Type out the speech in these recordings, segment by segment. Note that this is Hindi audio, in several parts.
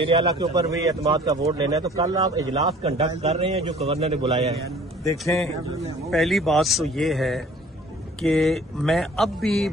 एरियाला के ऊपर भी एतमाद का वोट लेना है। तो कल आप इजलास कंडक्ट कर रहे हैं जो गवर्नर ने बुलाया है। देखें पहली बात तो ये है कि मैं अब भी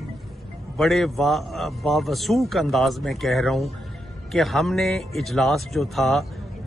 बड़े बावसूक अंदाज में कह रहा हूँ कि हमने इजलास जो था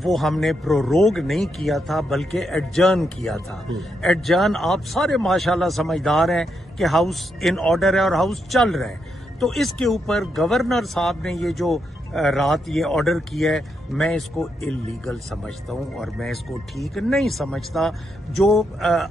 वो हमने प्रोरोग नहीं किया था बल्कि एडजर्न किया था। एडजर्न आप सारे माशाल्लाह समझदार हैं कि हाउस इन ऑर्डर है और हाउस चल रहे है। तो इसके ऊपर गवर्नर साहब ने ये जो रात ये ऑर्डर किया है, मैं इसको इलीगल समझता हूँ और मैं इसको ठीक नहीं समझता। जो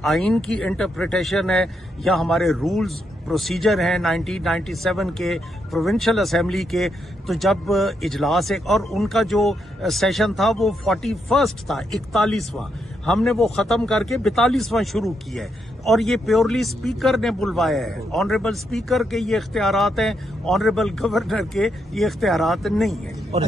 आइन की इंटरप्रिटेशन है, या हमारे रूल्स प्रोसीजर हैं 1997 के प्रोविंशियल असेंबली के तो जब इजलास एक, और उनका जो सेशन था, वो फोर्टी फ़र्स्ट था, इकतालीसवां। हमने वो खत्म करके बितालीसवां शुरू किया है। और ये प्योरली स्पीकर ने बुलवाया है। ऑनरेबल स्पीकर के ये इख्तियार हैं ऑनरेबल गवर्नर के ये इख्तियार नहीं है। और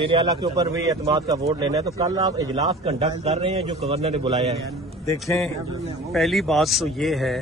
एरियाला के ऊपर भी एतमाद का वोट लेना है तो कल आप इजलास कंडक्ट कर रहे हैं जो गवर्नर ने बुलाया है? देखें पहली बात तो ये है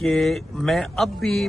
कि मैं अब भी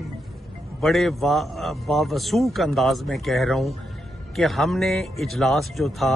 बड़े बावसूक अंदाज में कह रहा हूँ कि हमने इजलास जो था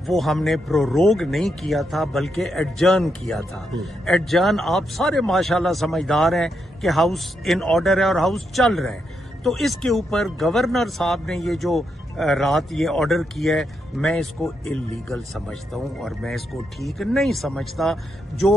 वो हमने प्रोरोग नहीं किया था बल्कि एडजर्न किया था। एडजर्न आप सारे माशाल्लाह समझदार हैं कि हाउस इन ऑर्डर है और हाउस चल रहा है। तो इसके ऊपर गवर्नर साहब ने ये जो रात ये ऑर्डर किया है मैं इसको इलीगल समझता हूँ और मैं इसको ठीक नहीं समझता। जो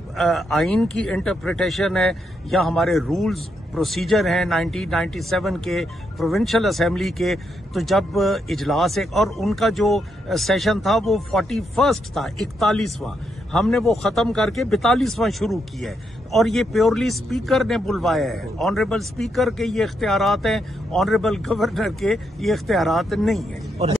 आइन की इंटरप्रिटेशन है या हमारे रूल्स प्रोसीजर हैं 1997 के, प्रोविंशियल असेंबली के तो जब इजलास एक, और उनका जो सेशन था वो फोर्टी फ़र्स्ट था, इकतालीसवां। हमने वो खत्म करके बितालीसवां शुरू किया है। और ये प्योरली स्पीकर ने बुलवाया है। ऑनरेबल स्पीकर के ये इख्तियार हैं, ऑनरेबल गवर्नर के ये इख्तियार नहीं है।